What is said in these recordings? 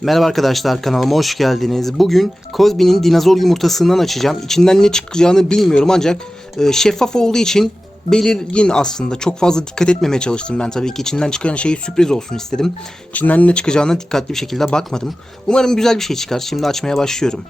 Merhaba arkadaşlar kanalıma hoş geldiniz. Bugün Cosby'nin dinozor yumurtasından açacağım. İçinden ne çıkacağını bilmiyorum ancak e, şeffaf olduğu için belirgin aslında. Çok fazla dikkat etmemeye çalıştım ben tabii ki. İçinden çıkan şey sürpriz olsun istedim. İçinden ne çıkacağına dikkatli bir şekilde bakmadım. Umarım güzel bir şey çıkar. Şimdi açmaya başlıyorum.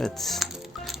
Evet.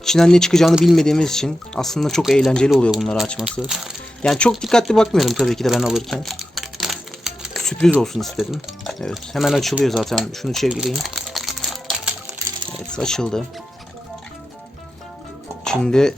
İçinden ne çıkacağını bilmediğimiz için aslında çok eğlenceli oluyor bunları açması. Yani çok dikkatli bakmıyorum tabii ki de ben alırken sürpriz olsun istedim. Evet hemen açılıyor zaten. Şunu çevireyim. Evet açıldı. İçinde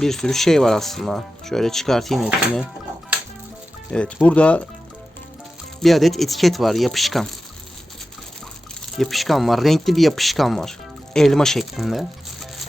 bir sürü şey var aslında. Şöyle çıkartayım hepsini. Evet burada bir adet etiket var yapışkan. Yapışkan var. Renkli bir yapışkan var. Elma şeklinde.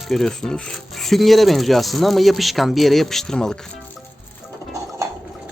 Görüyorsunuz. Süngere benziyor aslında ama yapışkan bir yere yapıştırmalık.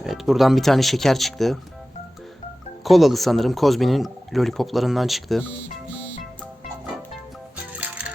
Evet buradan bir tane şeker çıktı. Kolalı sanırım. Cosby'nin lollipoplarından çıktı.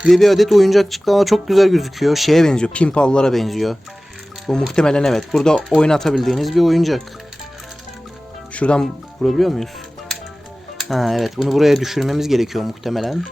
Ve bir adet oyuncak çıktı ama çok güzel gözüküyor. Şeye benziyor. Pimpallara benziyor. Bu muhtemelen evet. Burada oynatabildiğiniz bir oyuncak. Şuradan vurabiliyor muyuz? Ha evet. Bunu buraya düşürmemiz gerekiyor muhtemelen.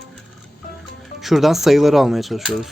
Şuradan sayıları almaya çalışıyoruz.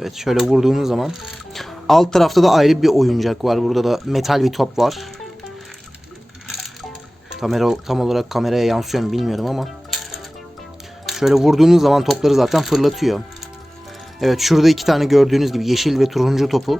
Evet şöyle vurduğunuz zaman. Alt tarafta da ayrı bir oyuncak var. Burada da metal bir top var. Kamera tam olarak kameraya yansıyor mu bilmiyorum ama. Şöyle vurduğunuz zaman topları zaten fırlatıyor. Evet şurada iki tane gördüğünüz gibi yeşil ve turuncu topu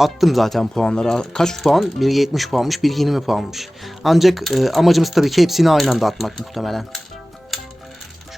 attım zaten puanları. Kaç puan? Biri 70 puanmış, biri 20 puanmış. Ancak e, amacımız tabii ki hepsini aynı anda atmak muhtemelen.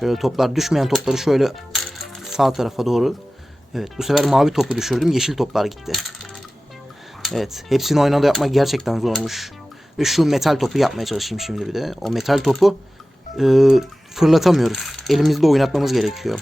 Şöyle toplar düşmeyen topları şöyle sağ tarafa doğru. Evet bu sefer mavi topu düşürdüm. Yeşil toplar gitti. Evet hepsini aynı anda yapmak gerçekten zormuş. Ve şu metal topu yapmaya çalışayım şimdi bir de. O metal topu e, fırlatamıyoruz. Elimizde oynatmamız gerekiyor.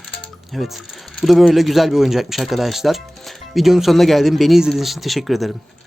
Evet. Bu da böyle güzel bir oyuncakmış arkadaşlar. Videonun sonuna geldim. Beni izlediğiniz için teşekkür ederim.